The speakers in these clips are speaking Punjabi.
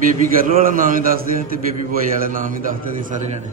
ਬੇਬੀ ਗਰਲ ਵਾਲਾ ਨਾਮ ਹੀ ਦੱਸ ਦਿਓ ਤੇ ਬੇਬੀ ਬੋਏ ਵਾਲਾ ਨਾਮ ਹੀ ਦੱਸ ਦਿਓ ਤੁਸੀਂ ਸਾਰੇ ਜਣੇ।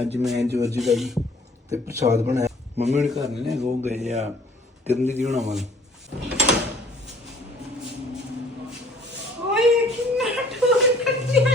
ਅੱਜ ਮੈਂ ਜੋਰਜੀ ਦਾ ਜੀ ਤੇ ਪ੍ਰਸਾਦ ਬਣਾਇਆ। ਮੰਮੀ ਨੇ ਘਰ ਨਹੀਂ ਉਹ ਗਏ ਆ ਕਿਰਨ ਦੀ ਹੋਣਾ ਵਾਲ। ਓਏ ਕਿੰਨਾ ਟੂਰ ਕੱਟਿਆ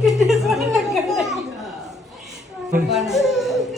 ਕਿੰਨੇ ਸੋਹਣੇ ਲੱਗਣ ਲੱਗੀ।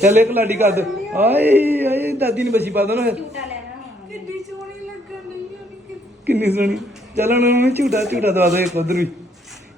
ਚੱਲ ਇੱਕ ਲਾਡੀ ਕਰ ਦੋ। ਆਏ ਆਏ ਦਾਦੀ ਨੇ ਬਸੀ ਪਾ ਦੋ ਨਾ ਕਿੰਨੀ ਸੋਹਣੀ ਲੱਗਣ ਲੱਗੀ ਉਹਨੇ ਕਿੰਨੀ ਸੋਹਣੀ। ਚੱਲ ਹੁਣ ਉਹਨੂੰ ਝੂਟਾ ਝੂਟਾ ਦਵਾ ਦੋ ਇੱਕ ਉਧਰ ਵੀ।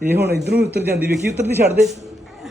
ਇਹ ਹੁਣ ਇਧਰੋਂ ਉਤਰ ਜਾਂਦੀ, ਵੇਖੀ ਉਤਰਦੀ ਛੱਡ ਦੇ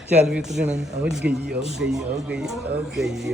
ਚੱਲ ਵੀ ਉਤਰ ਜਾਣਾ। ਉਹ ਗਈ ਉਹ ਗਈ ਉਹ ਗਈ ਉਹ ਗਈ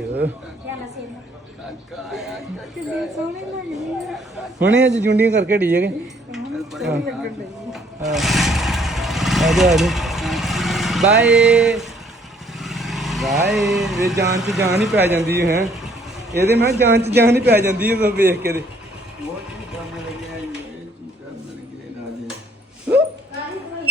ਹੁਣੇ ਅੱਜ ਜੁੰਡੀਆਂ ਕਰਕੇ ਢੀ ਹੈਗੇ। ਲੱਗਣ ਹਾਂ। ਆ ਜਾ ਆ ਜਾ। ਬਾਏ। ਬਾਏ। ਵੇ ਜਾਨ ਚ ਜਾਨ ਹੀ ਪੈ ਜਾਂਦੀ ਹੈ ਇਹਦੇ ਮੈਂ ਜਾਨ ਚ ਜਾਨ ਹੀ ਪੈ ਜਾਂਦੀ ਹੈ ਵੇਖ ਕੇ ਦੇ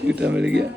ਕਿਤਾ ਮਿਲ ਗਿਆ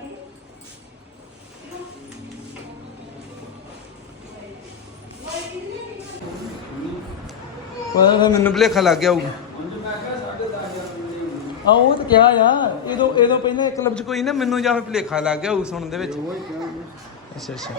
ਪਤਾ ਤਾਂ ਮੈਨੂੰ ਭਲੇਖਾ ਲੱਗ ਗਿਆ ਹੋਊਗਾ। ਆ ਉਹ ਤਾਂ ਕਿਹਾ ਆ ਇਹਦੋਂ ਇਹਦੋਂ ਪਹਿਲਾਂ ਇੱਕ ਲਫ਼ਜ਼ ਕੋਈ ਨਾ ਮੈਨੂੰ ਜਾਂ ਫਿਰ ਭਲੇਖਾ ਲੱਗ ਗਿਆ ਹੋਊ ਸੁਣਨ ਦੇ ਵਿੱਚ। ਅੱਛਾ ਅੱਛਾ।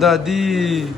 ਦਾਦੀ।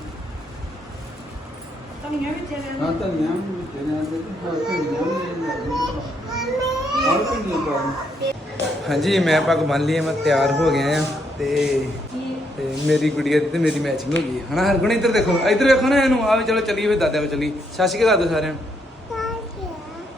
ਧਨੀਆ ਵਿੱਚ ਹਾਂ ਹਾਂਜੀ ਮੈਂ ਪੱਗ ਬੰਨ ਲਈ ਮੈਂ ਤਿਆਰ ਹੋ ਗਿਆ ਆ ਤੇ ਤੇ ਮੇਰੀ ਗੁੜੀਆ ਤੇ ਮੇਰੀ ਮੈਚਿੰਗ ਹੋ ਗਈ ਹੈ ਹਨਾ ਹਰਗੁਣ ਇੱਧਰ ਦੇਖੋ ਇੱਧਰ ਵੇਖੋ ਨਾ ਇਹਨੂੰ। ਆਵੇ ਚਲੋ ਚੱਲੀਏ ਵੀ ਦਾਦਾ ਕੋ ਚੱਲੀ ਸਾਸੀ ਕੇ ਦਾਦਾ ਸਾਰਿਆਂ ਨੂੰ।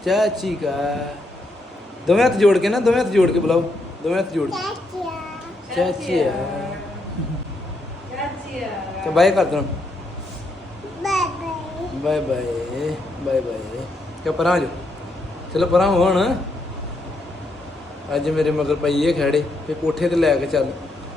ਚਾਚੀ ਕਾ ਦੋਵੇਂ ਹੱਥ ਜੋੜ ਕੇ ਨਾ ਦੋਵੇਂ ਹੱਥ ਜੋੜ ਕੇ ਬੁਲਾਓ। ਦੋਵੇਂ ਹੱਥ ਜੋੜ ਕੇ। ਚਾਚੀ ਆ ਤੇ ਬਾਏ ਕਰ ਦੋ। ਬਾਏ ਬਾਏ ਬਾਏ ਬਾਏ ਕਿ ਪਰਾਂ ਆ ਚਲੋ ਪਰਾਂ ਹੋ ਅੱਜ ਮੇਰੇ ਮਗਰ ਪਈ ਇਹ ਖੜੇ ਤੇ ਕੋਠੇ ਤੇ ਲੈ ਕੇ ਚੱਲ।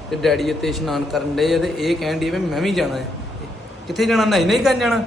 ਤੇ ਡੈਡੀ ਇੱਥੇ ਇਸ਼ਨਾਨ ਕਰਨ ਡਏ ਆ ਤੇ ਇਹ ਕਹਿਣ ਡਈ ਵੀ ਮੈਂ ਵੀ ਜਾਣਾ ਹੈ ਕਿੱਥੇ ਜਾਣਾ? ਨਹੀਂ ਨਹੀਂ ਕਰਨ ਜਾਣਾ?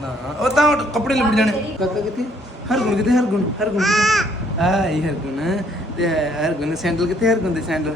ਨਾ, ਉਹ ਤਾਂ ਕੱਪੜੇ ਲਿਬੜ ਜਾਣੇ। ਕਾਕਾ ਕਿੱਥੇ? ਹਰਗੁਣ ਕਿੱਥੇ? ਹਰਗੁਣ ਹਰਗੁਣ ਕਿੱਥੇ? ਆਈ ਹਰਗੁਣ। ਤੇ ਹਰਗੁਣ, ਸੈਂਡਲ ਕਿੱਥੇ? ਹਰਗੁਣ ਦੇ ਸੈਂਡਲ।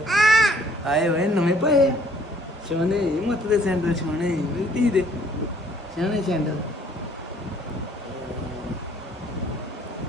ਆਏ ਹੋਏ ਨਵੇਂ ਪਏ ਸੋਹਣੇ ਮੱਤ ਦੇ ਸੈਂਡਲ ਸੋਹਣੇ ਮੇਰੀ ਦੇ। ਸੋਹਣੇ ਸੈਂਡਲ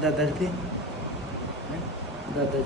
ਦਾਦਾ ਹੈਂ? ਦਾਦਾ ਜੀ।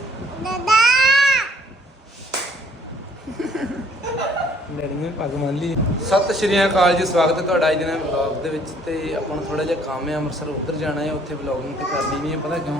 ਡੈਡੀ ਨੇ ਪੱਗ ਮੰਨ ਲਈ। ਸਤਿ ਸ਼੍ਰੀ ਅਕਾਲ ਜੀ ਸਵਾਗਤ ਹੈ ਤੁਹਾਡਾ ਅੱਜ ਦੇ ਵਲੌਗ ਦੇ ਵਿੱਚ ਤੇ ਆਪਾਂ ਨੂੰ ਥੋੜਾ ਜਿਹਾ ਕੰਮ ਹੈ ਅੰਮ੍ਰਿਤਸਰ ਉੱਧਰ ਜਾਣਾ ਹੈ ਉੱਥੇ ਵਲੌਗਿੰਗ ਤੇ ਕਰਨੀ ਨਹੀਂ ਹੈ ਪਤਾ ਕਿਉਂ?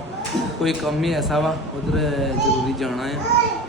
ਕੋਈ ਕੰਮ ਹੀ ਐਸਾ ਵਾ ਉੱਧਰ ਜ਼ਰੂਰੀ ਜਾਣਾ ਹੈ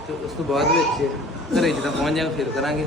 ਤੇ ਉਸ ਤੋਂ ਬਾਅਦ ਵਿੱਚ ਘਰੇ ਜਦੋਂ ਪਹੁੰਚ ਜਾਵਾਂਗੇ ਫਿਰ ਕਰਾਂਗੇ।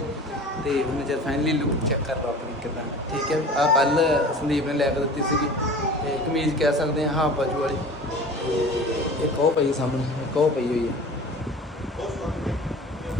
ਤੇ ਹੁਣ ਜਦ ਫਾਈਨਲੀ ਲੁੱਕ ਚੈੱਕ ਕਰ ਲਓ ਆਪਣੀ ਕਿਦਾਂ। ਠੀਕ ਹੈ ਆ ਕੱਲ ਸੰਦੀਪ ਨੇ ਲੈ ਕੇ ਦਿੱਤੀ ਸੀਗੀ। ਤੇ ਕਮੀਜ਼ ਕਹਿ ਸਕਦੇ ਹਾਂ, ਹਾਫ ਬਾਜੂ ਵਾਲੀ। ਤੇ ਇੱਕ ਉਹ ਪਈ ਸਾਹਮਣੇ, ਇੱਕ ਉਹ ਪਈ ਹੋਈ ਹੈ।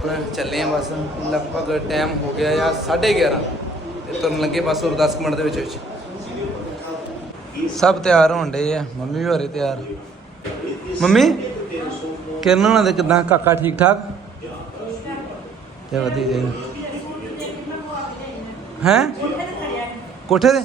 ਹੁਣ ਚੱਲੇ ਆ ਬਸ, ਲਗਭਗ ਟਾਈਮ ਹੋ ਗਿਆ ਆ 11:30 ਤੇ ਤੁਰਨ ਲੱਗੇ ਬਸ ਹੋਰ 10 ਮਿੰਟ ਦੇ ਵਿੱਚ ਵਿੱਚ। ਸਭ ਤਿਆਰ ਹੋਣ ਡੇ ਆ, ਮੰਮੀ ਵੀ ਹੋਰੇ ਤਿਆਰ। ਮੰਮੀ, ਕਿਰਨ ਹੋਣਾ ਦੇ ਕਿਦਾਂ, ਕਾਕਾ ਠੀਕ ਠਾਕ? ਤੇ ਵਧੀਆ ਜੀ। ਹੈ? ਕੋਠੇ ਦੇ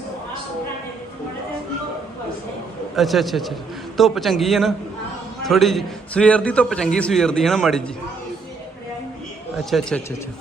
ਅੱਛਾ ਅੱਛਾ ਅੱਛਾ ਧੁੱਪ ਚੰਗੀ ਹੈ ਨਾ? ਥੋੜੀ ਜੀ ਸਵੇਰ ਦੀ ਧੁੱਪ ਚੰਗੀ, ਸਵੇਰ ਦੀ ਹੈ ਨਾ ਮਾੜੀ ਜੀ? ਅੱਛਾ ਅੱਛਾ ਅੱਛਾ ਅੱਛਾ।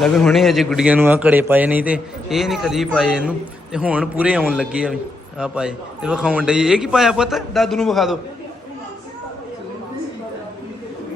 ਲੈ ਵੀ ਹੁਣੇ ਅਜੇ ਗੁੱਡੀਆਂ ਨੂੰ ਆ ਕੜੇ ਪਾਏ ਨਹੀਂ ਤੇ ਇਹ ਨਹੀਂ ਕਦੀ ਪਾਏ ਇਹਨੂੰ। ਤੇ ਹੁਣ ਪੂਰੇ ਆਉਣ ਲੱਗੇ ਆ ਵੀ ਆ ਪਾਏ। ਤੇ ਵਿਖਾਉਣ ਡਈ। ਇਹ ਕੀ ਪਾਇਆ ਪਤਾ? ਦਾਦੂ ਨੂੰ ਵਿਖਾ ਦਿਓ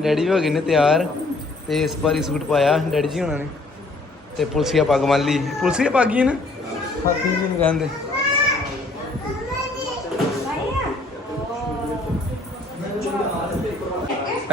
ਡੈਡੀ ਹੋ ਗਏ ਨੇ ਤਿਆਰ। ਤੇ ਇਸ ਵਾਰੀ ਸੂਟ ਪਾਇਆ। ਡੈਡੀ ਜੀ ਉਹਨਾਂ ਨੇ। ਤੇ ਪੁਲਸੀਆ ਪੱਗ ਮੰਨ ਲਈ। ਪੁਲਸੀਆ ਪੱਗ ਹੀ ਹੈ ਨਾ? ਹਾਥੀ ਵੀ ਨਹੀਂ ਕਹਿੰਦੇ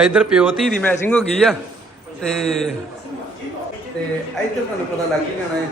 ਇੱਧਰ ਪਿਓ ਧੀ ਦੀ ਮੈਚਿੰਗ ਹੋ ਗਈ ਆ। ਤੇ ਤੇ ਇੱਧਰ ਤੁਹਾਨੂੰ ਪਤਾ ਲੱਗ ਹੀ ਜਾਣਾ ਹੈ।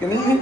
ਕਿੰਨੀ ਜੀ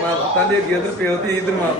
ਮਾਂ ਦੇ ਅੱਗੇ ਉਧਰ ਪਿਓ ਧੀ, ਇਧਰ ਮਾਂ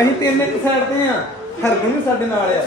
ਅਸੀਂ ਤਿੰਨ ਇੱਕ ਸਾਈਡ ਤੇ ਆ। ਹਰਗੁਣ ਵੀ ਸਾਡੇ ਨਾਲ ਆ।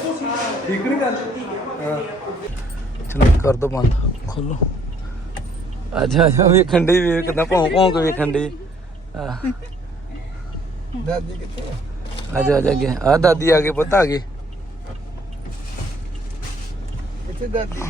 ਠੀਕ ਨਹੀਂ ਗੱਲ? ਹਾਂ। ਚਲੋ ਕਰ ਦੋ ਬੰਦ ਖੋਲੋ। ਆ ਜਾ ਆ ਜਾ ਵੇਖਣ ਦੇ ਵੇਖ ਕਿਦਾਂ ਭੌਂ ਭੌਂ ਕੇ ਵੇਖਣ ਦੇ ਦਾਦੀ ਕਿੱਥੇ ਆ? ਆ ਜਾ ਆ ਜਾ ਅੱਗੇ। ਆ ਦਾਦੀ ਆ ਗਏ ਪੁੱਤ ਆ ਗਏ। ਕਿੱਥੇ ਦਾਦੀ?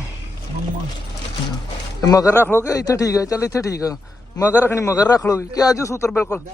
ਤੇ ਮਗਰ ਰੱਖ ਲੋ ਕਿ ਇੱਥੇ ਠੀਕ ਹੈ ਚੱਲ ਇੱਥੇ ਠੀਕ ਹੈ ਮਗਰ ਰੱਖਣੀ ਮਗਰ ਰੱਖ ਲੋ ਕਿ ਆਜੋ ਸੂਤਰ ਬਿਲਕੁਲ।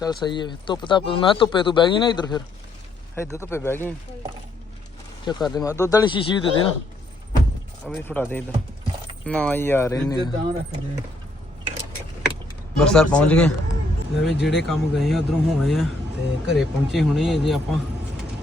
ਚੱਲ ਸਹੀ ਹੈ ਧੁੱਪ ਧੱਪ ਮੈਂ ਧੁੱਪੇ ਤੂੰ ਬਹਿ ਗਈ ਨਾ ਇੱਧਰ ਫਿਰ। ਇੱਧਰ ਧੁੱਪੇ ਬਹਿ ਗਈ। ਚੱਕ ਕਰ ਦੇ ਮੈਂ ਦੁੱਧ ਵਾਲੀ ਸ਼ੀਸ਼ੀ ਵੀ ਦੇ ਦੇ ਨਾ। ਅਵੇ ਫੜਾ ਦੇ ਇੱਧਰ। ਨਾ ਯਾਰ ਇੱਥੇ ਇਹਨੇ ਤਾਂ ਰੱਖ ਦੇ। ਬਰਸਰ ਪਹੁੰਚ ਗਏ ਲੈ ਵੀ ਜਿਹੜੇ ਕੰਮ ਗਏ ਆ ਉਧਰੋਂ ਹੋਏ ਆ ਤੇ ਘਰੇ ਪਹੁੰਚੇ ਹੁਣੇ ਜੇ ਆਪਾਂ।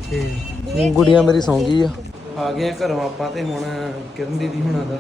ਤੇ ਗੁੜੀਆ ਮੇਰੀ ਸੌਂ ਗਈ ਆ। ਆ ਗਏ ਆ ਘਰੋਂ ਆਪਾਂ ਤੇ ਹੁਣ ਕਿਰਨ ਦੀਦੀ ਹੁਣਾਂ ਦਾ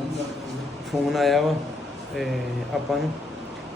ਫੋਨ ਆਇਆ ਵਾ ਤੇ ਆਪਾਂ ਨੂੰ।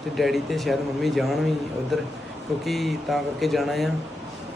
ਤੇ ਡੈਡੀ ਤੇ ਸ਼ਾਇਦ ਮੰਮੀ ਜਾਣ ਵੀ ਉਧਰ ਕਿਉਂਕਿ ਤਾਂ ਕਰਕੇ ਜਾਣਾ ਆ।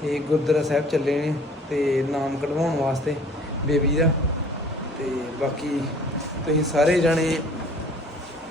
ਤੇ ਗੁਰਦੁਆਰਾ ਸਾਹਿਬ ਚੱਲੇ ਨੇ ਤੇ ਨਾਮ ਕਢਵਾਉਣ ਵਾਸਤੇ ਬੇਬੀ ਦਾ। ਤੇ ਬਾਕੀ ਤੁਸੀਂ ਸਾਰੇ ਜਾਣੇ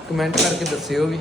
ਕਮੈਂਟ ਕਰਕੇ ਦੱਸਿਓ ਵੀ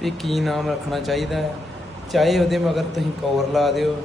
ਵੀ ਕੀ ਨਾਮ ਰੱਖਣਾ ਚਾਹੀਦਾ ਹੈ। ਚਾਹੇ ਉਹਦੇ ਮਗਰ ਤੁਸੀਂ ਕੌਰ ਲਾ ਦਿਓ,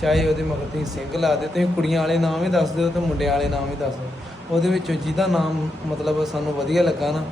ਚਾਹੇ ਉਹਦੇ ਮਗਰ ਤੁਸੀਂ ਸਿੰਘ ਲਾ ਦਿਓ, ਤੁਸੀਂ ਕੁੜੀਆਂ ਵਾਲੇ ਨਾਮ ਵੀ ਦੱਸ ਦਿਓ ਤੇ ਮੁੰਡਿਆਂ ਵਾਲੇ ਨਾਮ ਵੀ ਦੱਸ ਦਿਓ। ਉਹਦੇ ਵਿੱਚੋਂ ਜਿਹਦਾ ਨਾਮ ਮਤਲਬ ਸਾਨੂੰ ਵਧੀਆ ਲੱਗਾ ਨਾ,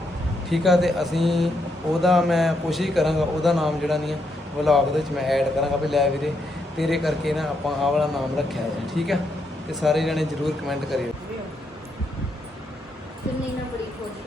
ਠੀਕ ਆ, ਤੇ ਅਸੀਂ ਉਹਦਾ ਮੈਂ ਕੋਸ਼ਿਸ਼ ਕਰਾਂਗਾ, ਉਹਦਾ ਨਾਮ ਜਿਹੜਾ ਨਹੀਂ ਆ ਵਲੌਗ ਦੇ ਵਿੱਚ ਮੈਂ ਐਡ ਕਰਾਂਗਾ ਵੀ ਲੈ ਵੀਰੇ, ਤੇਰੇ ਕਰਕੇ ਨਾ ਆਪਾਂ ਆਹ ਵਾਲਾ ਨਾਮ ਰੱਖਿਆ ਹੈ ਠੀਕ ਆ? ਤੇ ਸਾਰੇ ਜਣੇ ਜਰੂਰ ਕਮੈਂਟ ਕਰਿਓ ਚੁੰਨੀ ਨਾ ਬੜੀ ਖੋਜੀ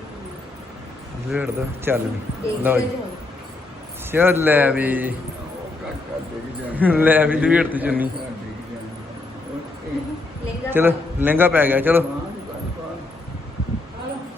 ਰੇੜ ਦੋ ਚੱਲ ਵੀ। ਲਓ ਜੀ। ਚੱਲ ਲੈ ਵੀ। ਲੈ ਵੀ ਲਵੇੜ ਤੇ ਚੁੰਨੀ। ਲਹਿੰਗਾ ਚਲੋ ਲਹਿੰਗਾ ਪੈ ਗਿਆ ਚਲੋ।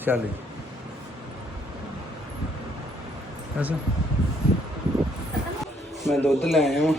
ਚੱਲ ਜੀ। ਅੱਛਾ। ਮੈਂ ਦੁੱਧ ਲੈ ਆਇਆ ਹਾਂ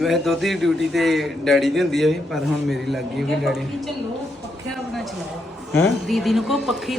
ਵੈਸੇ ਦੁੱਧ ਦੀ ਡਿਊਟੀ ਤੇ ਡੈਡੀ ਦੀ ਹੁੰਦੀ ਆ ਵੀ ਪਰ ਹੁਣ ਮੇਰੀ ਲੱਗ ਗਈ ਵੀ ਡੈਡੀ ਚੱਲੋ ਪੱਖਿਆਂ ਬਣਾ ਚਲਾਓ। ਹਾਂ? ਦੀਦੀ ਨੂੰ ਕੋ ਪੱਖੀ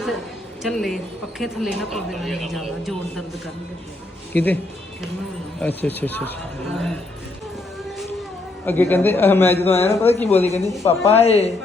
ਚੱਲੇ ਪੱਖੇ ਥੱਲੇ ਨਾ ਪਾਉਂਦੇ ਰਹੇ ਜ਼ਿਆਦਾ ਜੋੜ ਦਰਦ ਕਰਨਗੇ। ਕਿਤੇ ਅੱਛਾ ਅੱਛਾ ਅੱਛਾ ਅੱਛਾ। ਅੱਗੇ ਕਹਿੰਦੇ ਅਹ ਮੈਂ ਜਦੋਂ ਆਇਆ ਨਾ ਪਤਾ ਕੀ ਬੋਲੀ ਕਹਿੰਦੀ? ਪਾਪਾ ਏ।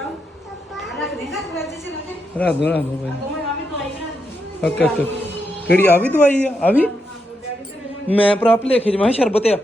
ਰਾਤ ਨੂੰ ਰਾਤ ਨੂੰ ਭਾਈ। Okay okay. ਕਿਹੜੀ ਆ ਵੀ ਦਵਾਈ ਆ? ਆ ਵੀ? ਮੈਂ ਭਰਾ ਭਲੇਖੇ ਜਮਾ ਸ਼ਰਬਤ ਆ।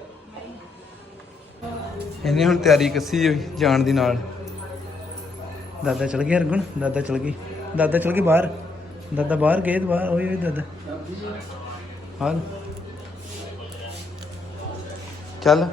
ਇਹਨੇ ਹੁਣ ਤਿਆਰੀ ਕੱਸੀ ਹੋਈ ਜਾਣ ਦੀ ਨਾਲ। ਦਾਦਾ ਚਲ ਗਿਆ ਅਰਗੁਣ ਦਾਦਾ ਚਲ ਗਈ। ਦਾਦਾ ਚਲ ਗਈ ਬਾਹਰ। ਦਾਦਾ ਬਾਹਰ ਗਏ ਤੇ ਬਾਹਰ ਹੋਈ ਹੋਈ ਦਾਦਾ। ਹਾਲ? ਚੱਲ।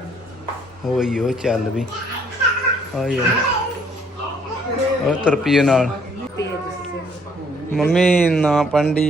ਹੋਈ ਉਹ ਚੱਲ ਵੀ। ਆਈ ਉਹ ਤਰਪੀਏ ਨਾਲ। ਮੰਮੀ ਨਾ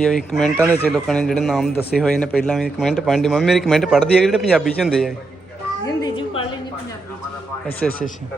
ਆ ਵੀ ਕਮੈਂਟਾਂ ਦੇ ਵਿੱਚ ਲੋਕਾਂ ਨੇ ਜਿਹੜੇ ਨਾਮ ਦੱਸੇ ਹੋਏ ਨੇ ਪਹਿਲਾਂ ਵੀ ਕਮੈਂਟ ਪੜ੍ਹਦੀ ਮੰਮੀ ਮੇਰੀ ਕਮੈਂਟ ਪੜ੍ਹਦੀ ਹੈ ਜਿਹੜੇ ਪੰਜਾਬੀ ਚ ਹੁੰਦੇ ਆ? ਹਿੰਦੀ ਜੀ ਪੜ੍ਹ ਲੈਣੀ ਪੰਜਾਬੀ ਅੱਛਾ ਅੱਛਾ ਅੱਛਾ।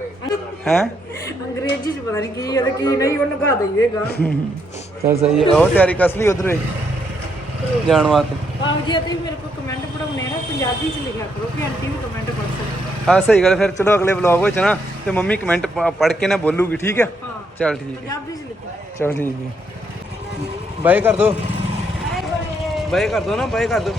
ਹੈ? ਚ ਅੰਗਰੇਜ਼ੀ ਚ ਪਤਾ ਨਹੀਂ ਕੀ ਹੈ ਕੀ ਨਹੀਂ ਉਹ ਲਗਾ ਦਈਏਗਾ ਚੱਲ ਸਹੀ ਹੈ। ਉਹ ਤਿਆਰੀ ਕਸ ਲਈ ਉਧਰ ਜਾਣ ਵਾਸਤੇ। ਆਹ ਜੀ ਤੁਸੀਂ ਮੇਰੇ ਕੋਲ ਕਮੈਂਟ ਪੜਾਉਣੇ ਨਾ ਪੰਜਾਬੀ ਚ ਲਿਖਿਆ ਕਰੋ ਕਿ ਆਂਟੀ ਵੀ ਕਮੈਂਟ ਪੜ੍ਹ ਸਕਦੀ ਹਾਂ ਸਹੀ ਗੱਲ ਫਿਰ ਚਲੋ ਅਗਲੇ ਵਲੌਗ ਵਿੱਚ ਨਾ ਤੇ ਮੰਮੀ ਕਮੈਂਟ ਪੜ੍ਹ ਕੇ ਨਾ ਬੋਲੂਗੀ ਠੀਕ ਹੈ? ਹਾਂ ਚੱਲ ਠੀਕ ਹੈ। ਪੰਜਾਬੀ ਚ ਲਿਖਿਆ। ਚਲ ਠੀਕ ਹੈ। ਬਾਏ ਕਰ ਦੋ। ਬਾਏ ਕਰ ਦੋ ਨਾ ਬਾਏ ਕਰ ਦੋ।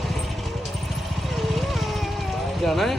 ਜਾਣਾ ਹੈ?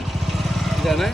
ਜਾਣਾ ਹੈ।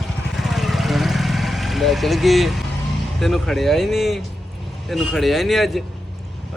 ਲੈ ਚਲ ਗਈ ਤੈਨੂੰ ਖੜਿਆ ਹੀ ਨਹੀਂ। ਤੈਨੂੰ ਖੜਿਆ ਹੀ ਨਹੀਂ ਅੱਜ।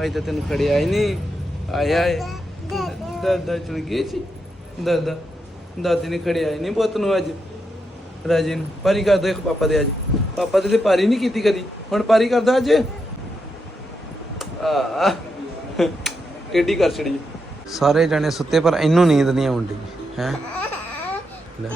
ਅੱਜ ਤਾਂ ਤੈਨੂੰ ਖੜਿਆ ਹੀ ਨਹੀਂ। ਆਇਆ ਏ ਦਾਦਾ ਚਲ ਗਏ ਸੀ। ਦਾਦਾ। ਦਾਦੀ ਨੇ ਖੜਿਆ ਹੀ ਨਹੀਂ ਪੁੱਤ ਨੂੰ ਅੱਜ। ਰਾਜੇ ਨੂੰ। ਪਾਰੀ ਕਰ ਦੋ ਇੱਕ ਪਾਪਾ ਦੇ ਅੱਜ। ਪਾਪਾ ਦੇ ਤੇ ਪਾਰੀ ਨਹੀਂ ਕੀਤੀ ਕਦੀ। ਹੁਣ ਪਾਰੀ ਕਰਦਾ ਅੱਜ। ਆ ਟੇਡੀ ਕਰ ਛੜੀ। ਸਾਰੇ ਜਣੇ ਸੁੱਤੇ ਪਰ ਇਹਨੂੰ ਨੀਂਦ ਨਹੀਂ ਆਉਂਦੀ। ਹੈ? ਲੈ।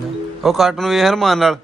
ਲੈ। ਉਹ ਕਾਰਟੂਨ ਵੇਖ ਹਰਮਾਨ ਨਾਲ।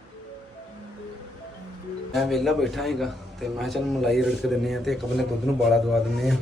ਮੈਂ ਵਿਹਲਾ ਬੈਠਾ ਹੈਗਾ। ਤੇ ਮੈਂ ਚੱਲ ਮਲਾਈ ਰੜਕ ਦਿੰਨੇ ਆ ਤੇ ਇੱਕ ਬੰਨੇ ਦੁੱਧ ਨੂੰ ਬਾਲਾ ਦਵਾ ਦਿੰਨੇ ਆ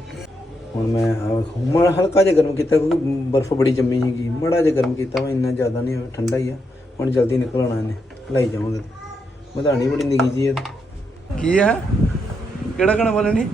ਹੁਣ ਮੈਂ ਮਾੜਾ ਹਲਕਾ ਜਿਹਾ ਗਰਮ ਕੀਤਾ ਕਿਉਂਕਿ ਬਰਫ਼ ਬੜੀ ਜੰਮੀ ਸੀਗੀ। ਮਾੜਾ ਜਿਹਾ ਗਰਮ ਕੀਤਾ ਵਾ ਇੰਨਾ ਜ਼ਿਆਦਾ ਨਹੀਂ ਹੋਇਆ, ਠੰਡਾ ਹੀ ਆ। ਹੁਣ ਜਲਦੀ ਨਿਕਲ ਆਉਣਾ ਇਹਨੇ ਲਾਈ ਜਾਵਾਂਗੇ। ਵਧਾਣੀ ਬੜੀ ਨਿੱਗੀ ਜੀ ਇਹ ਕੀ ਆ? ਕਿਹੜਾ ਗਾਣਾ ਬੋਲਣ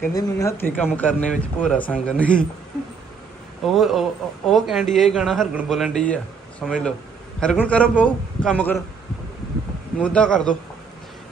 ਕਹਿੰਦੇ ਮੈਨੂੰ ਹੱਥੀ ਕੰਮ ਕਰਨੇ ਵਿੱਚ ਭੋਰਾ ਸੰਗ ਨਹੀਂ। ਉਹ ਉਹ ਉਹ ਕਹਿੰਦੀ ਇਹ ਗਾਣਾ ਹਰਗੁਣ ਬੋਲਣ ਦੀ ਆ। ਸਮਝ ਲਓ। ਹਰਗੁਣ ਕਰੋ ਬਹੁ ਕੰਮ ਕਰੋ। ਮੁੱਦਾ ਕਰ ਦੋ।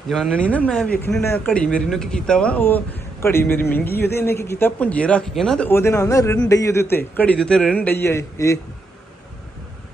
ਜਵਾਨਣੀ ਨਾ ਮੈਂ ਵੇਖਣੀ ਨਾ ਘੜੀ ਮੇਰੀ ਨੂੰ ਕੀ ਕੀਤਾ ਵਾ ਉਹ ਘੜੀ ਮੇਰੀ ਮਹਿੰਗੀ ਉਹਦੇ ਇਹਨੇ ਕੀ ਕੀਤਾ ਪੁੰਜੇ ਰੱਖ ਕੇ ਨਾ ਤੇ ਉਹਦੇ ਨਾਲ ਨਾ ਰਿਣ ਡਈ ਉਹਦੇ ਉੱਤੇ ਘੜੀ ਦੇ ਉੱਤੇ ਰਿਣ ਡਈ ਆ ਇਹ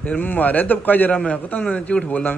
ਫਿਰ ਮਾਰਿਆ ਦਬਕਾ ਜਰਾ ਮੈਂ ਕਿਹਾ ਤੁਹਾਨੂੰ ਝੂਠ ਬੋਲਾਂ।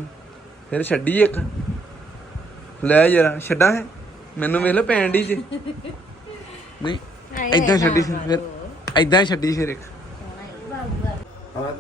ਫਿਰ ਛੱਡੀ ਇੱਕ। ਲੈ ਜਰਾ ਛੱਡਾਂ ਹੈ? ਮੈਨੂੰ ਵੇਖ ਲੋ ਪੈਣ ਦੀ ਜੇ। ਨਹੀਂ ਐਦਾਂ ਛੱਡੀ ਸੀ ਫਿਰ ਐਦਾਂ ਛੱਡੀ ਫਿਰ ਇੱਕ। ਆ।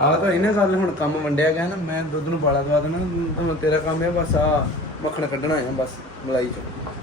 ਤਾਂ ਆ ਤਾਂ ਇਹਨੇ ਗੱਲ ਹੁਣ ਕੰਮ ਵੰਡਿਆ ਗਿਆ ਨਾ ਮੈਂ ਦੁੱਧ ਨੂੰ ਬਾਲਾ ਦਵਾ ਦੇਣਾ ਹੁਣ ਤੇਰਾ ਕੰਮ ਹੈ ਬਸ ਆ ਮੱਖਣ ਕੱਢਣਾ ਹੈ ਬਸ ਮਲਾਈ ਚੋਂ।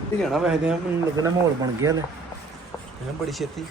ਤੇ ਜਾਣਾ ਵੈਸੇ ਤੇ ਮੈਨੂੰ ਲੱਗਣਾ ਮਾਹੌਲ ਬਣ ਗਿਆ ਲੈ ਹੈ ਬੜੀ ਛੇਤੀ।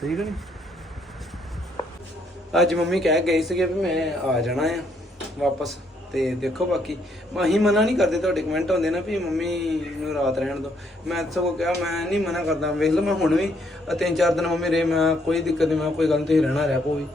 ਸਹੀ ਕਿ ਨਹੀਂ? ਅੱਜ ਮੰਮੀ ਕਹਿ ਗਈ ਸੀਗੇ ਵੀ ਮੈਂ ਆ ਜਾਣਾ ਆ ਵਾਪਸ, ਤੇ ਦੇਖੋ ਬਾਕੀ। ਮਾਹੀ ਮਨਾ ਨਹੀਂ ਕਰਦੇ ਤੁਹਾਡੇ ਕਮੈਂਟ ਆਉਂਦੇ ਨਾ ਵੀ ਮੰਮੀ ਨੂੰ ਰਾਤ ਰਹਿਣ ਦੋ ਮੈਂ ਸਗੋਂ ਕਿਹਾ, ਮੈਂ ਨਹੀਂ ਮਨਾ ਕਰਦਾ, ਵੇਖ ਲਓ ਮੈਂ ਹੁਣ ਵੀ ਤਿੰਨ ਚਾਰ ਦਿਨ ਮੰਮੀ ਰਹੇ, ਮੈਂ ਕੋਈ ਦਿੱਕਤ ਨਹੀਂ, ਮੈਂ ਕੋਈ ਗੱਲ ਨਹੀਂ ਤੁਸੀਂ ਰਹਿਣਾ, ਰਹਿ ਰਿਹਾ ਵੀ।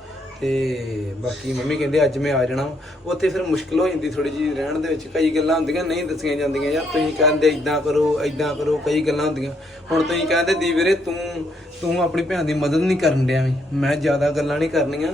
ਤੇ ਬਾਕੀ ਮੰਮੀ ਕਹਿੰਦੇ ਅੱਜ ਮੈਂ ਆ ਜਾਣਾ। ਉੱਥੇ ਫਿਰ ਮੁਸ਼ਕਲ ਹੋ ਜਾਂਦੀ ਥੋੜੀ ਜਿਹੀ ਰਹਿਣ ਦੇ ਵਿੱਚ। ਕਈ ਗੱਲਾਂ ਹੁੰਦੀਆਂ, ਨਹੀਂ ਦੱਸੀਆਂ ਜਾਂਦੀਆਂ। ਯਾਰ ਤੁਸੀਂ ਕਹਿੰਦੇ ਇਦਾਂ ਕਰੋ ਇਦਾਂ ਕਰੋ, ਕਈ ਗੱਲਾਂ ਹੁੰਦੀਆਂ। ਹੁਣ ਤੁਸੀਂ ਕਹਿੰਦੇ ਦੀ ਵੀਰੇ ਤੂੰ ਤੂੰ ਆਪਣੀ ਭੈਣ ਦੀ ਮਦਦ ਨਹੀਂ ਕਰਨ ਡਿਆ ਵੀ। ਮੈਂ ਜ਼ਿਆਦਾ ਗੱਲਾਂ ਨਹੀਂ ਕਰਨੀਆਂ।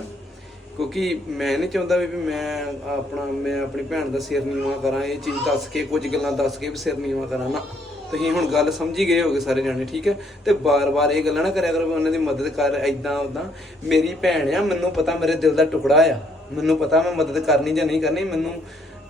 ਕਿਉਂਕਿ ਮੈਂ ਨਹੀਂ ਚਾਹੁੰਦਾ ਵੀ ਵੀ ਮੈਂ ਆਪਣਾ, ਮੈਂ ਆਪਣੀ ਭੈਣ ਦਾ ਸਿਰ ਨੀਵਾ ਕਰਾਂ। ਇਹ ਚੀਜ਼ ਦੱਸ ਕੇ, ਕੁਝ ਗੱਲਾਂ ਦੱਸ ਕੇ ਵੀ ਸਿਰ ਨੀਵਾ ਕਰਾਂ ਨਾ। ਤੁਸੀਂ ਹੁਣ ਗੱਲ ਸਮਝੀ ਗਏ ਹੋਗੇ ਸਾਰੇ ਜਾਣੇ, ਠੀਕ ਹੈ? ਤੇ ਬਾਰ-ਬਾਰ ਇਹ ਗੱਲਾਂ ਨਾ ਕਰਿਆ ਕਰੋ ਵੀ ਉਹਨਾਂ ਦੀ ਮਦਦ ਕਰ ਐਦਾਂ ਉਦਾਂ ਮੇਰੀ ਭੈਣ ਆ, ਮੈਨੂੰ ਪਤਾ ਮੇਰੇ ਦਿਲ ਦਾ ਟੁਕੜਾ ਆ। ਮੈਨੂੰ ਪਤਾ ਮੈਂ ਮਦਦ ਕਰਨੀ ਜਾਂ ਨਹੀਂ ਕਰਨੀ, ਮੈਨੂੰ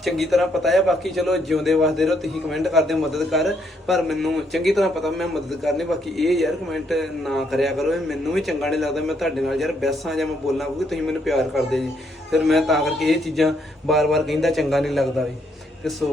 ਚੰਗੀ ਤਰ੍ਹਾਂ ਪਤਾ ਹੈ ਬਾਕੀ ਚਲੋ, ਜਿਉਂਦੇ ਵਸਦੇ ਰਹੋ, ਤੁਸੀਂ ਕਮੈਂਟ ਕਰਦੇ ਹੋ, ਮਦਦ ਕਰ। ਪਰ ਮੈਨੂੰ ਚੰਗੀ ਤਰ੍ਹਾਂ ਪਤਾ ਮੈਂ ਮਦਦ ਕਰਨੀ, ਬਾਕੀ ਇਹ ਯਾਰ ਕਮੈਂਟ ਨਾ ਕਰਿਆ ਕਰੋ, ਇਹ ਮੈਨੂੰ ਵੀ ਚੰਗਾ ਨਹੀਂ ਲੱਗਦਾ। ਮੈਂ ਤੁਹਾਡੇ ਨਾਲ ਯਾਰ ਬੈਸਾਂ ਜਾਂ ਮੈਂ ਬੋਲਾਂ ਕਿਉਂਕਿ ਤੁਸੀਂ ਮੈਨੂੰ ਪਿਆਰ ਕਰਦੇ ਜੀ। ਫਿਰ ਮੈਂ ਤਾਂ ਕਰਕੇ ਇਹ ਚੀਜ਼ਾਂ ਬਾਰ-ਬਾਰ ਕਹਿੰਦਾ ਚੰਗਾ ਨਹੀਂ ਲੱਗਦਾ ਵੀ। ਤੇ ਸੋ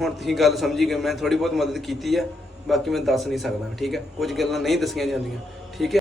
ਹੁਣ ਤੁਸੀਂ ਗੱਲ ਸਮਝੀ ਗਏ ਮੈਂ ਥੋੜੀ ਬਹੁਤ ਮਦਦ ਕੀਤੀ ਆ ਬਾਕੀ ਮੈਂ ਦੱਸ ਨਹੀਂ ਸਕਦਾ ਠੀਕ ਹੈ ਕੁਝ ਗੱਲਾਂ ਨਹੀਂ ਦੱਸੀਆਂ ਜਾਂਦੀਆਂ ਠੀਕ ਹੈ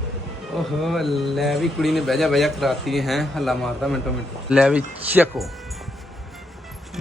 ਓਹੋ ਲੈ ਵੀ ਕੁੜੀ ਨੇ ਬਹਿ ਜਾ ਬਹਿ ਜਾ ਕਰਾਤੀ ਹੈ ਹੱਲਾ ਮਾਰਦਾ ਮਿੰਟੋ ਮਿੰਟ। ਲੈ ਵੀ ਚੱਕੋ।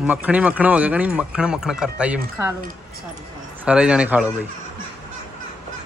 ਮੱਖਣੀ ਮੱਖਣਾ ਹੋ ਗਿਆ ਕਣੀ ਮੱਖਣ ਮੱਖਣ ਕਰਤਾ ਜੀ। ਖਾ ਲਓ ਸਾਰੀ ਸਾਰੀ ਸਾਰੇ ਜਾਣੇ ਖਾ ਲਓ ਬਈ।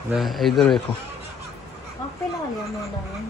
ਲੈ ਇਧਰ ਵੇਖੋ। ਆਪੇ ਲਾ ਲਿਆ ਮੈਂ ਲਾਇਆ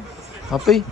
ਆਪੇ ਹੀ?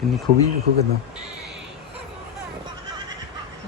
ਕਿੰਨੀ ਖੂਬੀ ਵੇਖੋ ਕਿਦਾਂ।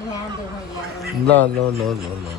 ਲਾ ਲਾ ਲਾ ਲਾ ਲਾ।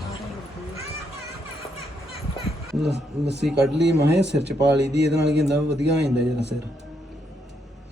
ਲੱਸੀ ਕੱਢ ਲਈ ਮੈਂ ਕਿਹਾ ਸਿਰ ਚ ਪਾ ਲਈ ਦੀ ਇਹਦੇ ਨਾਲ ਕੀ ਹੁੰਦਾ? ਵਧੀਆ ਹੋ ਜਾਂਦਾ ਜਰਾ ਸਿਰ।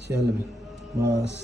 ਚੱਲ ਵੀ ਬਸ।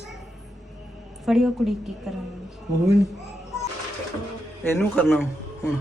ਫੜਿਓ ਕੁੜੀ ਕੀ ਕਰਨ ਉਹ ਵੀ ਨੀ। ਇਹਨੂੰ ਕਰਨਾ ਹੁਣ।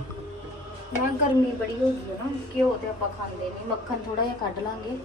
ਮੈਂ ਗਰਮੀ ਬੜੀ ਹੋ ਗਈ ਹੈ ਨਾ। ਘਿਓ ਤੇ ਆਪਾਂ ਖਾਂਦੇ ਨਹੀਂ। ਮੱਖਣ ਥੋੜਾ ਜਿਹਾ ਕੱਢ ਲਾਂਗੇ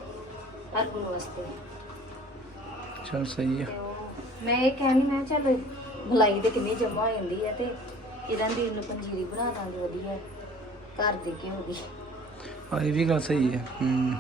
ਹਰਗੁਣ ਵਾਸਤੇ। ਚੱਲ ਸਹੀ ਆ। ਮੈਂ ਇਹ ਕਹਿਣੀ ਮੈਂ ਚੱਲ ਭਲਾਈ ਤੇ ਕਿੰਨੀ ਜਮਾ ਹੋ ਜਾਂਦੀ ਹੈ ਤੇ ਇਹਨਾਂ ਦੀ ਨੂੰ ਪੰਜੀਰੀ ਬਣਾ ਦਾਂਗੇ ਵਧੀਆ। ਘਰ ਦੇ ਘਿਓ ਦੀ ਆ ਇਹ ਵੀ ਗੱਲ ਸਹੀ ਹੈ ਹੂੰ।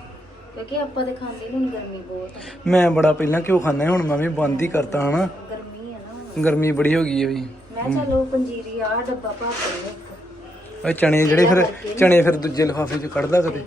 ਕਿਉਂਕਿ ਆਪਾਂ ਤੇ ਖਾਂਦੇ ਹੁਣ ਗਰਮੀ ਬਹੁਤ। ਹੈ ਮੈਂ ਬੜਾ ਪਹਿਲਾਂ ਘਿਓ ਖਾਂਦਾ ਸੀ, ਹੁਣ ਮੈਂ ਵੀ ਬੰਦ ਹੀ ਕਰਤਾ ਹਨਾ। ਗਰਮੀ ਹੈ ਨਾ ਗਰਮੀ ਬੜੀ ਹੋ ਗਈ ਹੈ ਵੀ। ਮੈਂ ਕਿਹਾ ਚਲੋ ਪੰਜੀਰੀ ਆ ਡੱਬਾ ਭਰ ਦਿੰਦੇ ਇੱਕ। ਇਹ ਚਣੇ ਜਿਹੜੇ ਫਿਰ ਚਣੇ ਫਿਰ ਦੂਜੇ ਲਿਫਾਫੇ ਚ ਕੱਢਦਾ ਕਦੇ?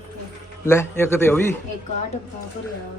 ਲੈ ਇੱਕ ਤੇ ਉਹ ਵੀ। ਇੱਕ ਆ ਡੱਬਾ ਭਰਿਆ।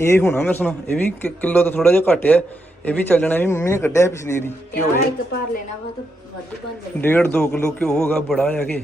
ਇਹ ਹੋਣਾ ਮੇਰੇ ਸੁਣਾ ਇਹ ਵੀ ਕਿ- ਕਿਲੋ ਤੋਂ ਥੋੜਾ ਜਿਹਾ ਘੱਟ ਹੈ। ਇਹ ਵੀ ਚੱਲ ਜਾਣਾ ਇਹ ਵੀ ਮੰਮੀ ਨੇ ਕੱਢਿਆ ਪਿਛਲੀ ਤੇ ਘਿਓ ਇਹ ਇੱਕ ਭਰ ਲੈਣਾ ਵਾ ਤਾਂ ਵੱਧ ਬਣ ਜਾਣਾ ਡੇਢ 2 ਕਿਲੋ ਘਿਓ ਹੋਗਾ ਬੜਾ ਆ ਕੇ।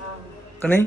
ਹਾਂ ਕਿ ਨਹੀਂ?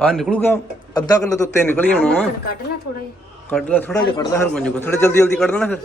ਆ ਨਿਕਲੂਗਾ ਅੱਧਾ ਕਿਲੋ ਤੋਂ ਉੱਤੇ ਨਿਕਲ ਹੀ ਆਉਣਾ ਵਾ। ਮੱਖਣ ਕੱਢ ਲਾ ਥੋੜਾ ਜਿਹਾ। ਕੱਢ ਲੈ ਥੋੜਾ ਜਿਹਾ ਕੱਢਦਾ ਹਰ ਗੁੰਜੂ ਥੋੜਾ ਜਲਦੀ ਜਲਦੀ ਕੱਢ ਲੈਣਾ ਫਿਰ।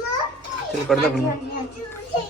ਚਲ ਕੱਢ ਲੈ ਫਿਰ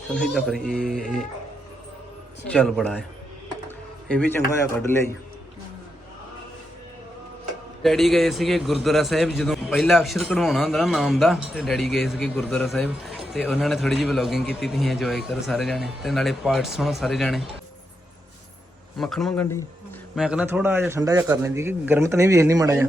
ਚਲ ਇਦਾਂ ਕਰੀ ਇਹ ਇਹ। ਚੱਲ ਬੜਾ ਹੈ ਇਹ ਵੀ ਚੰਗਾ ਜਿਹਾ ਕੱਢ ਲਿਆ ਜੀ। ਡੈਡੀ ਗਏ ਸੀਗੇ ਗੁਰਦੁਆਰਾ ਸਾਹਿਬ ਜਦੋਂ ਪਹਿਲਾ ਅਕਸ਼ਰ ਕਢਵਾਉਣਾ ਹੁੰਦਾ ਨਾ ਨਾਮ ਦਾ ਤੇ ਡੈਡੀ ਗਏ ਸੀਗੇ ਗੁਰਦੁਆਰਾ ਸਾਹਿਬ ਤੇ ਉਹਨਾਂ ਨੇ ਥੋੜੀ ਜਿਹੀ ਵਲੌਗਿੰਗ ਕੀਤੀ ਤੁਸੀਂ ਇੰਜੋਏ ਕਰੋ ਸਾਰੇ ਜਾਣੇ ਤੇ ਨਾਲੇ ਪਾਰਟ ਸੁਣੋ ਸਾਰੇ ਜਾਣੇ। ਮੱਖਣ ਮੰਗਣ ਦੀ ਮੈਂ ਕਹਿੰਦਾ ਥੋੜਾ ਜਿਹਾ ਠੰਡਾ ਜਿਹਾ ਕਰ ਲੈਂਦੀ ਕਿ ਗਰਮ ਤਾਂ ਨਹੀਂ ਵੇਖ ਨਹੀਂ ਮੜਾ ਜਾ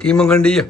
ਕੇ ਮੰਗਣ ਦੀ ਆ?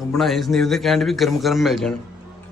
ਉਹ ਬਣਾਏ ਸਨੀਪ ਦੇ ਕਹਿੰਦੇ ਵੀ ਗਰਮ ਗਰਮ ਮਿਲ ਜਾਣ।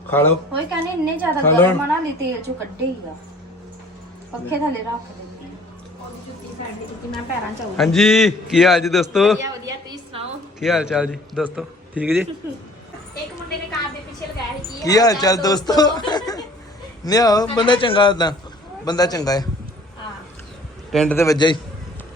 ਖਾ ਲਓ। ਹੋਏ ਕਹਿੰਦੇ ਇੰਨੇ ਜ਼ਿਆਦਾ। ਗਰਮ ਆ ਨਾ ਲਈ ਤੇਲ ਚੋਂ ਕੱਢੇ ਹੀਗਾ ਪੱਖੇ ਥੱਲੇ ਰੱਖ ਉਹਦੀ ਜੁੱਤੀ ਫੈਂਡੀ ਜੁੱਤੀ ਮੈਂ ਪੈਰਾਂ ਚ ਆਉ ਹਾਂਜੀ ਕੀ ਹਾਲ ਜੀ ਦੋਸਤੋ ਵਧੀਆ ਵਧੀਆ ਤੁਸੀਂ ਸੁਣਾਓ? ਕੀ ਹਾਲ ਚਾਲ ਜੀ? ਦੋਸਤੋ ਠੀਕ ਜੀ? ਇੱਕ ਮੁੰਡੇ ਨੇ ਕਾਰ ਦੇ ਪਿੱਛੇ ਲਗਾਇਆ ਸੀ ਕੀ ਹਾਲ ਚਾਲ ਦੋਸਤੋ? ਨਿਆ ਬੰਦਾ ਚੰਗਾ ਉਦਾਂ ਬੰਦਾ ਚੰਗਾ ਹੈ ਹਾਂ। ਟੈਂਟ ਤੇ ਵੱਜਾ ਹੀ।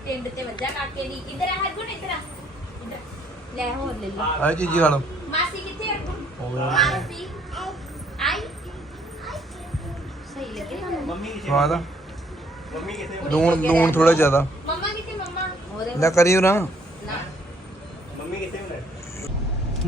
ਟਿੰਡ ਤੇ ਵੱਜਾ ਕਾਕੇ ਦੀ। ਇੱਧਰ ਆ ਹਰਗੁਣ ਇੱਧਰ ਆ। ਇੱਧਰ। ਲੈ ਹੋਰ ਲੈ ਲੈ। ਆ ਚੀਜ਼ੀ ਖਾ ਲਓ ਮਾਸੀ ਕਿੱਥੇ ਹਰਗੁਣ? ਮਾਸੀ ਆਈ। ਸਹੀ ਲੱਗੇ ਤੁਹਾਨੂੰ? ਸਵਾਦ ਆ। ਲੂਣ ਲੂਣ ਥੋੜਾ ਜ਼ਿਆਦਾ। ਮੰਮਾ ਕਿੱਥੇ ਮੰਮਾ? ਉਹਦੇ ਲੈ ਕਰੀ ਉਰਾ। ਨਾ।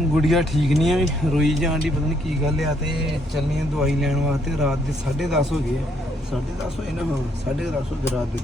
ਗੁੜੀਆ ਠੀਕ ਨਹੀਂ ਆ ਵੀ ਰੋਈ ਜਾਣ ਦੀ ਪਤਾ ਨਹੀਂ ਕੀ ਗੱਲ ਆ ਤੇ ਚੱਲਨੀ ਆ ਦਵਾਈ ਲੈਣ ਵਾਸਤੇ ਰਾਤ ਦੇ 10:30 ਹੋ ਗਏ ਆ। 10:30 ਹੋਏ ਨਾ ਹਾਂ 10:30 ਹੋ ਗਏ ਰਾਤ ਦੇ।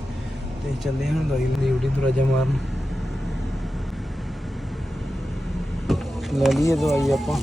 ਤੇ ਚੱਲੇ ਹੁਣ ਦਵਾਈ ਲੈਣ ਉਡੀ ਦਰਵਾਜ਼ਾ ਮਾਰਨ। ਲੈ ਲਈਏ ਦਵਾਈ ਆਪਾਂ।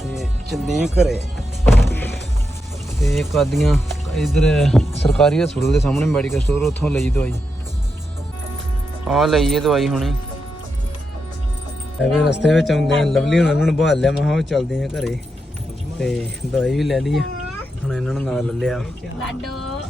ਤੇ ਚੱਲੇ ਆ ਘਰੇ। ਤੇ ਇੱਕ ਆਦੀਆਂ ਇਧਰ ਸਰਕਾਰੀ ਹਸਪਤਾਲ ਦੇ ਸਾਹਮਣੇ ਮੈਡੀਕਲ ਸਟੋਰ ਉੱਥੋਂ ਲਈ ਦਵਾਈ। ਆ ਲਈਏ ਦਵਾਈ ਹੁਣੇ। ਐਵੇਂ ਰਸਤੇ ਵਿੱਚ ਆਉਂਦੇ ਆ ਲਵਲੀ ਹੁਣ ਉਹਨਾਂ ਨੂੰ ਬਹਾਲ ਲਿਆ ਮੈਂ ਕਿਹਾ ਉਹ ਚੱਲਦੇ ਆ ਘਰੇ। ਤੇ ਦਵਾਈ ਵੀ ਲੈ ਲਈ ਹੁਣ ਇਹਨਾਂ ਨੂੰ ਨਾਲ ਲਿਆ।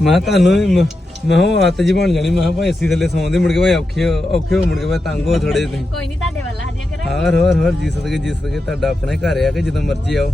ਮੈਂ ਤੁਹਾਨੂੰ ਮ- ਉਹ ਆਦਤ ਜੀ ਬਣ ਜਾਣੀ ਮੈਂ ਕਿਹਾ ਭਾਈ ਏਸੀ ਥੱਲੇ ਸੌਂਦੇ ਮੁੜ ਕੇ ਭਾਈ ਔਖੇ ਹੋ- ਔਖੇ ਹੋ ਮੁੜ ਕੇ ਭਾਈ ਤੰਗ ਹੋ ਥੋੜੇ ਤੁਸੀਂ। ਕੋਈ ਨਹੀਂ ਤੁਹਾਡੇ ਵੱਲ ਜਿਆ ਕਰਾਂ ਹਰ ਹਰ ਹਰ ਜੀ ਸਦਕੇ ਜੀ ਸਦਕੇ ਤੁਹਾਡਾ ਆਪਣਾ ਹੀ ਘਰ ਆ ਕਿ ਜਦੋਂ ਮਰਜ਼ੀ ਆਓ।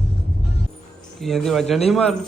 ਕੀ ਇਹਦੇ ਵੱਜਣ ਨਹੀਂ ਮਾਰਨ?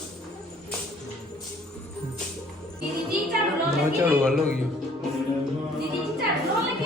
ਮੈਂ ਝਾੜੂ ਵੱਲ ਹੋ ਗਈ।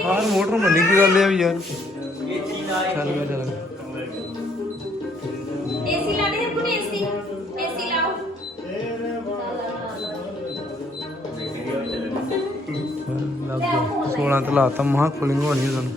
ਆਹ ਮੋਟਰ ਮੰਨੀ ਕੀ ਗੱਲ ਆ ਵੀ ਯਾਰ। ਚੱਲ ਮੈਂ ਚੱਲ। ਏਸੀ ਲਾ ਦੇ ਹਰਗੁਣ ਏਸੀ ਏਸੀ ਲਾਓ। ਲੱਗ ਗਿਆ। 16 ਤੇ ਲਾਤਾ ਮਹਾ ਕੂਲਿੰਗ ਹੋਣੀ ਹੈ ਸਾਨੂੰ।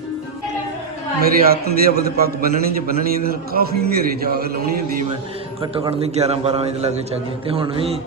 ਮੇਰੀ ਆਦਤ ਹੁੰਦੀ ਆ ਬਲਦੇ ਪੱਗ ਬੰਨਣੀ ਜੇ ਬੰਨਣੀ ਹੈ ਤਾਂ ਕਾਫੀ ਹਨੇਰੇ ਜਾ ਕੇ ਲਾਉਣੀ ਹੁੰਦੀ ਮੈਂ। ਘੱਟੋ ਘੱਟ ਦੀ 11 12 ਵਜੇ ਲੱਗੇ ਚੱਗੇ ਤੇ ਹੁਣ ਵੀ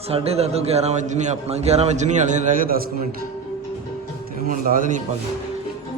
10:30 ਤੋਂ 11 ਵਜੇ ਨਹੀਂ ਆਪਣਾ 11 ਵਜੇ ਵਾਲੇ ਰਹਿ ਗਏ 10 ਕੁ ਮਿੰਟ। ਤੇ ਹੁਣ ਲਾ ਦੇਣੀ ਪੱਗ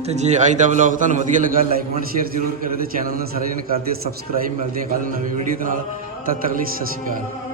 ਤੇ ਜੇ ਅੱਜ ਦਾ ਵਲੌਗ ਤੁਹਾਨੂੰ ਵਧੀਆ ਲੱਗਾ ਲਾਈਕ ਕਮੈਂਟ ਸ਼ੇਅਰ ਜ਼ਰੂਰ ਕਰਿਓ ਤੇ ਚੈਨਲ ਨੂੰ ਸਾਰੇ ਜਣੇ ਕਰ ਦਿਓ ਸਬਸਕ੍ਰਾਈਬ ਮਿਲਦੇ ਆ ਕੱਲ ਨਵੀਂ ਵੀਡੀਓ ਦੇ ਨਾਲ। ਤਦ ਤੱਕ ਲਈ ਸਤਿ ਸ਼੍ਰੀ ਅਕਾਲ।